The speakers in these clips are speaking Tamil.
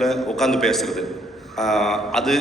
இடத்துல உட்காந்து பேசுறது. அது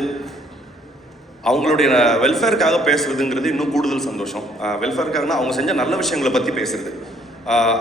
அவங்களுடைய வெல்ஃபேருக்காக பேசுறதுங்கிறது இன்னும் கூடுதல் சந்தோஷம். வெல்ஃபேருக்காகனா அவங்க செஞ்ச நல்ல விஷயங்களை பற்றி பேசுறது.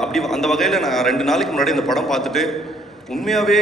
அப்படி அந்த வகையில் நான் ரெண்டு நாளைக்கு முன்னாடி இந்த படம் பார்த்துட்டு உண்மையாகவே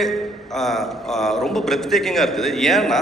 ரொம்ப பிரெத் டேக்கிங்காக இருக்குது. ஏன்னா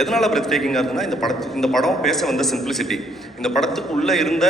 எதனால் பிரெத் டேக்கிங்காக இருந்ததுன்னா இந்த படத்து இந்த படம் பேச வந்த சிம்பிளிசிட்டி இந்த படத்துக்குள்ளே இருந்த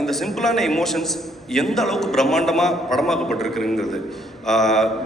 இந்த சிம்பிளான எமோஷன்ஸ் எந்த அளவுக்கு பிரம்மாண்டமாக படமாக்கப்பட்டிருக்குங்கிறது.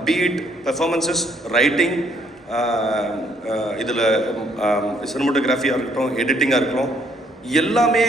பீட் பெர்ஃபார்மன்சஸ் ரைட்டிங் இதில் சினிமோட்டோகிராஃபியாக இருக்கட்டும் எடிட்டிங்காக இருக்கட்டும் எல்லாமே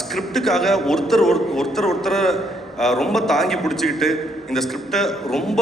ஸ்கிரிப்டுக்காக ஒருத்தர் ஒரு ஒருத்தர் ஒருத்தர் ரொம்ப தாங்கி பிடிச்சிக்கிட்டு இந்த ஸ்கிரிப்டை ரொம்ப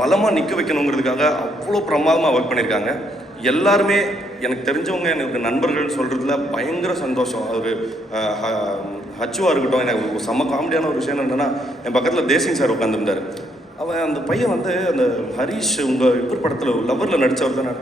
பலமாக நிற்க வைக்கணுங்கிறதுக்காக அவ்வளோ பிரமாதமாக ஒர்க் பண்ணியிருக்காங்க. எல்லாருமே எனக்கு தெரிஞ்சவங்க எனக்கு நண்பர்கள் சொல்கிறதுல பயங்கர சந்தோஷம். அவர் ஹச்சுவாக இருக்கட்டும் எனக்கு செம்ம காமெடியான ஒரு விஷயம் என்னென்னா என் பக்கத்தில் தேசிங் சார் உட்காந்துருந்தார் அவன் அந்த பையன் வந்து அந்த ஹரிஷ் உங்கள் இப்பர் படத்தில் லவ்வரில் நடித்தவர் தான்?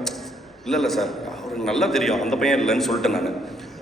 இல்லை இல்லை சார். அவருக்கு நல்லா தெரியும். அந்த பையன் இல்லைன்னு சொல்லிட்டேன் நான்.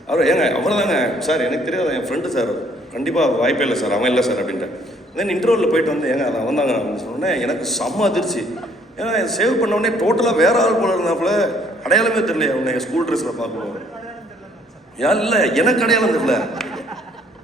அவர் ஏங்க அவ்வளோதாங்க சார் எனக்கு தெரியாது. என் ஃப்ரெண்டு சார் கண்டிப்பாக வாய்ப்பே இல்லை சார். அவன் இல்லை சார் அப்படின்ட்டு. தென் இன்டர்வலில் போயிட்டு வந்து ஏங்க அது அவன் தாங்க அப்படின்னு சொன்னேன் எனக்கு செம்ம அதிர்ச்சி. ஏன்னா சேவ் பண்ண உடனே டோட்டலாக வேற ஆள் போல இருந்தாப்புல அடையாளமே தெரியல உன்னை ஸ்கூல் ட்ரெஸ்ஸில் பார்க்கும்போது ஏன் இல்லை எனக்கு அடையாளம் தெரியல.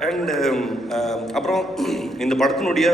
அண்டு um, um, அப்புறம் இந்த படத்தினுடைய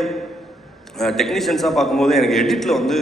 டெக்னீஷியன்ஸாக பார்க்கும்போது எனக்கு எடிட்டில் வந்து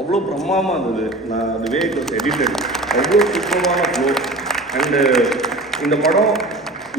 அவ்வளோ பிரம்மாமா இருந்தது. நான் அந்த வே இட் எடிட்டட் அவ்வளோ சுத்தமான ஃப்ளோ அண்டு இந்த படம்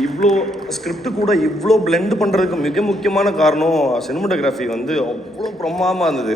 இவ்வளோ ஸ்கிரிப்ட் கூட இவ்வளோ பிளெண்ட் பண்ணுறதுக்கு மிக முக்கியமான காரணம் சினிமோட்டோகிராஃபி வந்து அவ்வளோ பிரம்மாமா இருந்தது.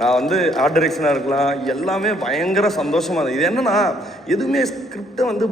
நான் வந்து ஆர்ட் டைரக்ஷனாக இருக்கலாம் எல்லாமே பயங்கர சந்தோஷமாக இருந்தது. இது என்னன்னா எதுவுமே ஸ்கிரிப்டை வந்து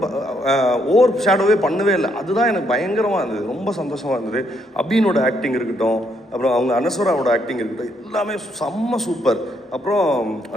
ஓவர் ஷேடோவே பண்ணவே இல்லை. அதுதான் எனக்கு பயங்கரமாக இருந்தது. ரொம்ப சந்தோஷமாக இருந்தது. அபினோட ஆக்டிங் இருக்கட்டும் அப்புறம் அவங்க அனஸ்வராவோட ஆக்டிங் இருக்கட்டும் எல்லாமே செம்ம சூப்பர் அப்புறம்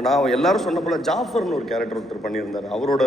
நான் எல்லாரும் சொன்ன போல ஜாஃபர்னு ஒரு கேரக்டர் ஒருத்தர் பண்ணியிருந்தார். அவரோட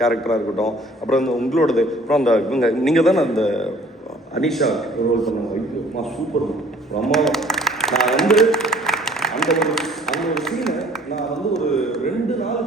கேரக்டராக இருக்கட்டும் அப்புறம் இந்த உங்களோடது அப்புறம் அந்த இவங்க நீங்கள் தானே அந்த அனிஷா ரோல் பண்ணுவாங்க. சூப்பர் அம்மா நான் வந்து அந்த ஒரு அந்த ஒரு சீனை நான் வந்து ஒரு ரெண்டு நாள்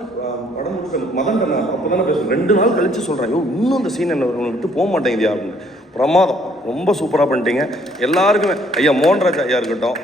படம் முடிச்ச மதன் நான் அப்போ தானே பேசுகிறேன் ரெண்டு நாள் கழிச்சு சொல்கிறேன் ஐயோ இன்னும் அந்த சீன் என்ன விட்டு போக மாட்டேங்குது யாருன்னு பிரமாதம். ரொம்ப சூப்பராக பண்ணிட்டீங்க. எல்லாருக்குமே ஐயா மோகன்ராஜ் ஐயா இருக்கட்டும்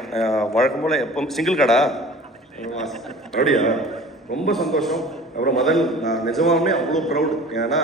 வழக்கம் போல் எப்போ சிங்கிள் கடா அப்படியா ரொம்ப சந்தோஷம். அப்புறம் மதன் நான் நிஜமாலுமே அவ்வளோ ப்ரௌட் ஏன்னா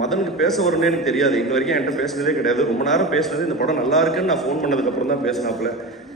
மதனுக்கு பேச வரணும்னு எனக்கு தெரியாது. இன்ன வரைக்கும் என்கிட்ட பேசுனதே கிடையாது. ரொம்ப நேரம் பேசுனது இந்த படம் நல்லா இருக்குன்னு நான் ஃபோன் பண்ணதுக்கப்புறம் தான் பேசினாப்புல.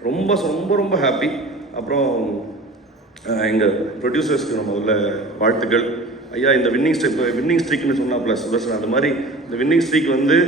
ரொம்ப ரொம்ப ரொம்ப ஹாப்பி அப்புறம் எங்கள் ப்ரொடியூசர்ஸ்க்கு நம்ம உள்ள வாழ்த்துக்கள். ஐயா இந்த வின்னிங் ஸ்ட்ரீக் வின்னிங் ஸ்ட்ரீக்னு சொன்னாப்புல சுதர்சன் அந்த மாதிரி இந்த வின்னிங் ஸ்ட்ரீக் வந்து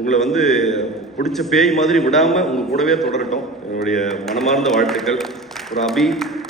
உங்களை வந்து பிடிச்ச பேய் மாதிரி விடாமல் உங்கள் கூடவே தொடரட்டும். என்னுடைய மனமார்ந்த வாழ்த்துக்கள். ஒரு அபி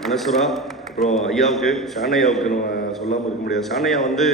அனசுரா அப்புறம் ஐயாவுக்கு ஷானையாவுக்கு நம்ம சொல்லாமல் இருக்க முடியாது. ஷானையா வந்து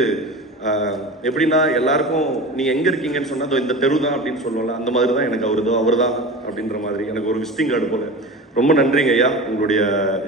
எப்படின்னா எல்லாருக்கும் நீங்கள் எங்கே இருக்கீங்கன்னு சொன்னால் இந்த தெரு தான் அப்படின்னு சொல்லுவோம்ல அந்த மாதிரி தான் எனக்கு அவருதோ அவர் தான் அப்படின்ற மாதிரி. எனக்கு ஒரு விசிட்டிங் கார்டு போல. ரொம்ப நன்றிங்க ஐயா உங்களுடைய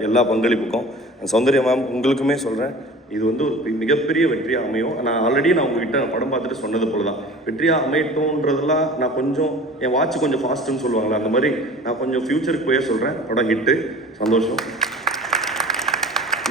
எல்லா பங்களிப்புக்கும். சௌந்தர்யா மேம் உங்களுக்குமே சொல்கிறேன் இது வந்து ஒரு மிகப்பெரிய வெற்றியாக அமையும். நான் ஆல்ரெடி நான் உங்ககிட்ட நான் படம் பார்த்துட்டு சொன்னது போல தான். வெற்றியாக அமையட்டும்ன்றதெல்லாம் நான் கொஞ்சம் என் வாட்ச் கொஞ்சம் ஃபாஸ்ட்டுன்னு சொல்லுவாங்களே அந்த மாதிரி நான் கொஞ்சம் ஃப்யூச்சருக்கு போயே சொல்கிறேன் படம் ஹிட்டு சந்தோஷம்.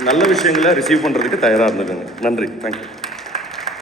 நல்ல விஷயங்களை ரிசீவ் பண்ணுறதுக்கு தயாராக இருந்துக்கோங்க. நன்றி தேங்க்யூ